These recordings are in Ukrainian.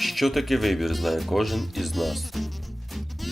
що таке вибір, знає кожен із нас.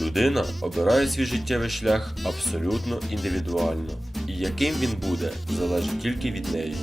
Людина обирає свій життєвий шлях абсолютно індивідуально, і яким він буде, залежить тільки від неї.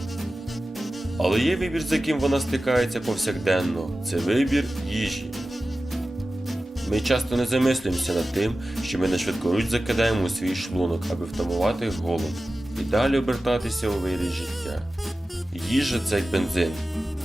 Але є вибір, з яким вона стикається повсякденно це вибір їжі. Ми часто не замислюємося над тим, що ми на швидкоруч закидаємо у свій шлунок, аби втамувати голод і далі обертатися у вирі життя. Їжа це як бензин.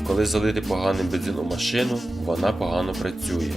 Коли залити поганим бензин у машину, вона погано працює.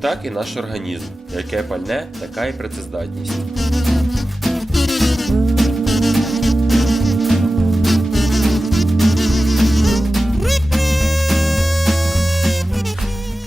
Так і наш організм. Яке пальне, така і працездатність.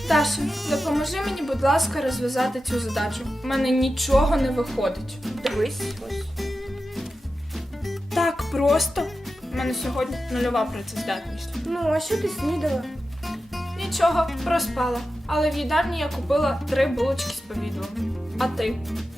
Даша, допоможи мені, будь ласка, розв'язати цю задачу. У мене нічого не виходить. Дивись. Так просто. У мене сьогодні нульова працездатність. Ну, а що ти снідала? Нічого, проспала. Але в їдальні я купила три булочки з повідлом. А ти?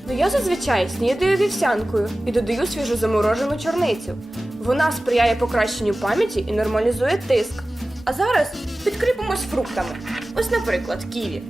Ну я зазвичай снідаю вівсянкою і додаю свіжу заморожену чорницю. Вона сприяє покращенню пам'яті і нормалізує тиск. А зараз підкріпимось фруктами. Ось, наприклад, ківі.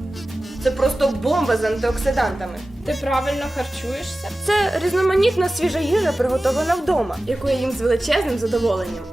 Це просто бомба з антиоксидантами. Ти правильно харчуєшся? Це різноманітна свіжа їжа, приготовлена вдома, яку я їм з величезним задоволенням.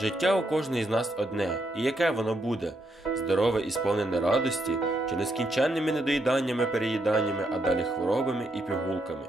Життя у кожної з нас одне, і яке воно буде? Здорове і сповнене радості, чи нескінченними недоїданнями, переїданнями, а далі хворобами і пігулками.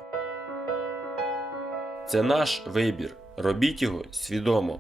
Це наш вибір. Робіть його свідомо.